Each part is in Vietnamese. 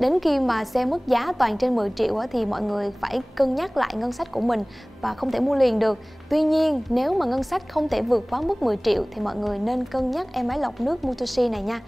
đến khi mà xe mức giá toàn trên 10 triệu thì mọi người phải cân nhắc lại ngân sách của mình và không thể mua liền được. Tuy nhiên, nếu mà ngân sách không thể vượt quá mức 10 triệu thì mọi người nên cân nhắc em máy lọc nước Mutoshi này nha.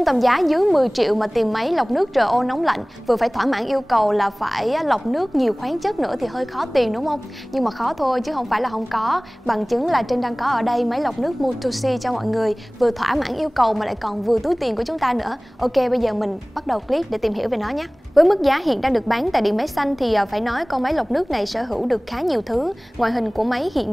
Trong tầm giá dưới 10 triệu mà tìm máy lọc nước RO nóng lạnh vừa phải thỏa mãn yêu cầu là phải lọc nước nhiều khoáng chất nữa thì hơi khó tiền đúng không? Nhưng mà khó thôi chứ không phải là không có. Bằng chứng là trên đang có ở đây máy lọc nước Motosi cho mọi người vừa thỏa mãn yêu cầu mà lại còn vừa túi tiền của chúng ta nữa. Ok bây giờ mình bắt đầu clip để tìm hiểu về nó nhé. Với mức giá hiện đang được bán tại Điện Máy Xanh thì à, phải nói con máy lọc nước này sở hữu được khá nhiều thứ. Ngoại hình của máy hiện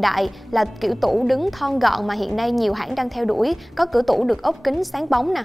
đại là kiểu tủ đứng thon gọn mà hiện nay nhiều hãng đang theo đuổi. Có cửa tủ được ốp kính sáng bóng nè,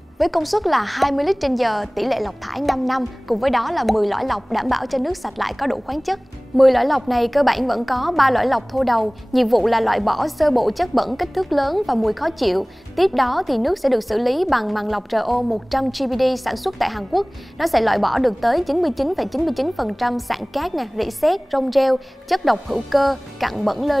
với công suất là 20 lít trên giờ, tỷ lệ lọc thải 5 năm, cùng với đó là 10 lõi lọc đảm bảo cho nước sạch lại có đủ khoáng chất. 10 lõi lọc này cơ bản vẫn có 3 lõi lọc thô đầu, nhiệm vụ là loại bỏ sơ bộ chất bẩn kích thước lớn và mùi khó chịu. Tiếp đó thì nước sẽ được xử lý bằng màng lọc RO 100 GPD sản xuất tại Hàn Quốc. Nó sẽ loại bỏ được tới 99,99% ,99 sạn cát nè, rỉ sét, rong rêu, chất độc hữu cơ, cặn bẩn lơ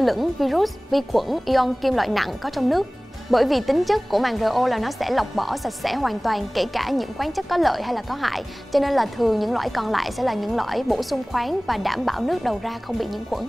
lửng, virus, vi khuẩn, ion kim loại nặng có trong nước. Bởi vì tính chất của màng RO là nó sẽ lọc bỏ sạch sẽ hoàn toàn kể cả những khoáng chất có lợi hay là có hại cho nên là thường những loại còn lại sẽ là những loại bổ sung khoáng và đảm bảo nước đầu ra không bị nhiễm khuẩn.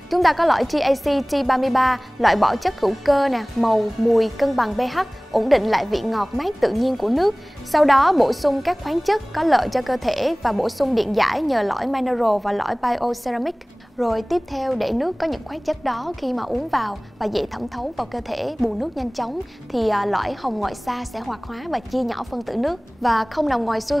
Chúng ta có lõi TAC T33, loại bỏ chất hữu cơ nè, màu, mùi, cân bằng pH, ổn định lại vị ngọt mát tự nhiên của nước. Sau đó bổ sung các khoáng chất có lợi cho cơ thể và bổ sung điện giải nhờ lõi mineral và lõi bioceramic. Rồi tiếp theo để nước có những khoáng chất đó khi mà uống vào và dễ thẩm thấu vào cơ thể bù nước nhanh chóng thì à, lõi hồng ngoại xa sẽ hoạt hóa và chia nhỏ phân tử nước. Và không nằm ngoài xu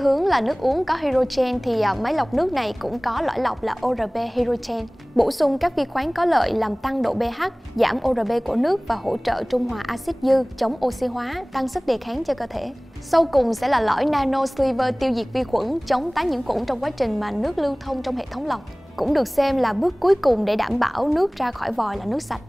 hướng là nước uống có hydrogen thì à, máy lọc nước này cũng có lõi lọc là ORB hydrogen. Bổ sung các vi khoáng có lợi làm tăng độ pH, giảm ORB của nước và hỗ trợ trung hòa axit dư, chống oxy hóa, tăng sức đề kháng cho cơ thể. Sau cùng sẽ là lõi nano sliver tiêu diệt vi khuẩn, chống tái nhiễm khuẩn trong quá trình mà nước lưu thông trong hệ thống lọc cũng được xem là bước cuối cùng để đảm bảo nước ra khỏi vòi là nước sạch.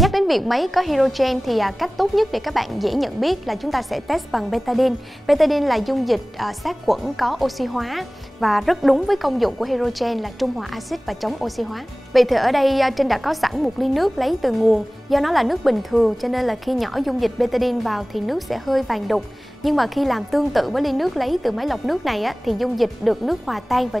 Nhắc đến việc máy có hydrogen thì à, cách tốt nhất để các bạn dễ nhận biết là chúng ta sẽ test bằng betadine. Betadine là dung dịch à, sát khuẩn có oxy hóa và rất đúng với công dụng của hydrogen là trung hòa axit và chống oxy hóa. Vậy thì ở đây à, Trinh đã có sẵn một ly nước lấy từ nguồn. Do nó là nước bình thường cho nên là khi nhỏ dung dịch betadine vào thì nước sẽ hơi vàng đục. Nhưng mà khi làm tương tự với ly nước lấy từ máy lọc nước này á, thì dung dịch được nước hòa tan và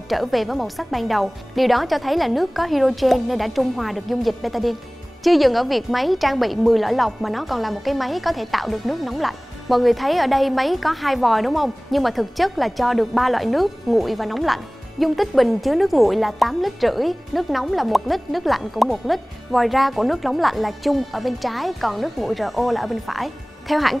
trở về với màu sắc ban đầu. Điều đó cho thấy là nước có hydrogen nên đã trung hòa được dung dịch betadine. Chưa dừng ở việc máy trang bị 10 lõi lọc mà nó còn là một cái máy có thể tạo được nước nóng lạnh. Mọi người thấy ở đây máy có hai vòi đúng không? Nhưng mà thực chất là cho được ba loại nước, nguội và nóng lạnh. Dung tích bình chứa nước nguội là 8 lít rưỡi, nước nóng là 1 lít, nước lạnh cũng 1 lít. Vòi ra của nước nóng lạnh là chung ở bên trái, còn nước nguội RO là ở bên phải. Theo hãng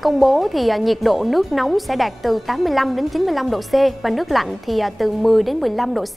công bố thì à, nhiệt độ nước nóng sẽ đạt từ 85 đến 95 độ C và nước lạnh thì à, từ 10 đến 15 độ C.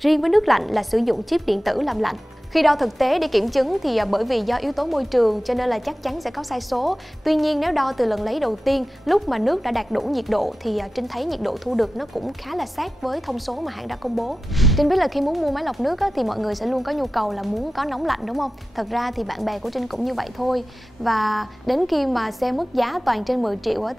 Riêng với nước lạnh là sử dụng chip điện tử làm lạnh. Khi đo thực tế để kiểm chứng thì à, bởi vì do yếu tố môi trường cho nên là chắc chắn sẽ có sai số. Tuy nhiên nếu đo từ lần lấy đầu tiên lúc mà nước đã đạt đủ nhiệt độ thì à, Trinh thấy nhiệt độ thu được nó cũng khá là sát với thông số mà hãng đã công bố. Trinh biết là khi muốn mua máy lọc nước á, thì mọi người sẽ luôn có nhu cầu là muốn có nóng lạnh đúng không? Thật ra thì bạn bè của Trinh cũng như vậy thôi. Và đến khi mà xe mức giá toàn trên 10 triệu á,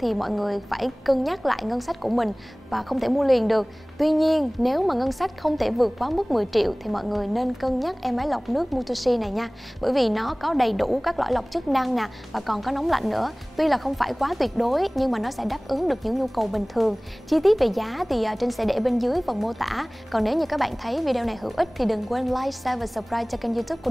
thì mọi người phải cân nhắc lại ngân sách của mình và không thể mua liền được. Tuy nhiên nếu mà ngân sách không thể vượt quá mức 10 triệu thì mọi người nên cân nhắc em máy lọc nước Mutoshi này nha. Bởi vì nó có đầy đủ các loại lọc chức năng nè và còn có nóng lạnh nữa. Tuy là không phải quá tuyệt đối nhưng mà nó sẽ đáp ứng được những nhu cầu bình thường. Chi tiết về giá thì à, Trinh sẽ để bên dưới phần mô tả. Còn nếu như các bạn thấy video này hữu ích thì đừng quên like, share và subscribe cho kênh youtube của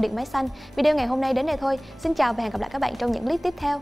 Điện Máy Xanh. Video ngày hôm nay đến đây thôi. Xin chào và hẹn gặp lại các bạn trong những clip tiếp theo.